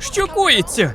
Що коїться?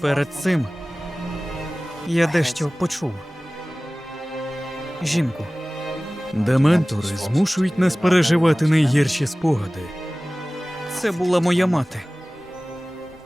Перед цим я дещо почув. Жінку. Дементори змушують нас переживати найгірші спогади. Це була моя мати,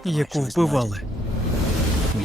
яку вбивали.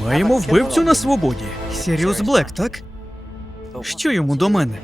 Маємо вбивцю на свободі. Сіріус Блек, так? Що йому до мене?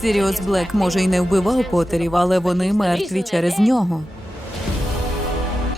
Сіріус Блек може й не вбивав потерів, але вони мертві через нього.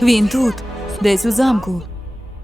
Він тут, десь у замку.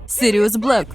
Сіріус Блек.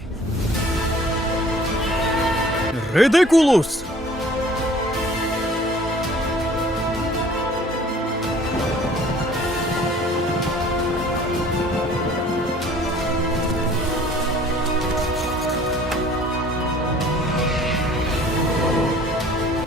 Редикулус!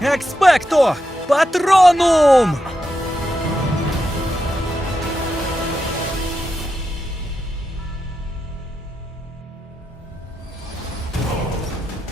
Експекто! Патронум!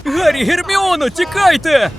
Гаррі Герміоно, тікайте!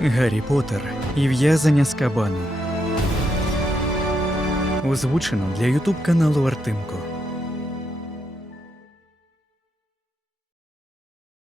Гаррі Поттер і в'язання з кабану. Озвучено для Ютуб каналу Артемко.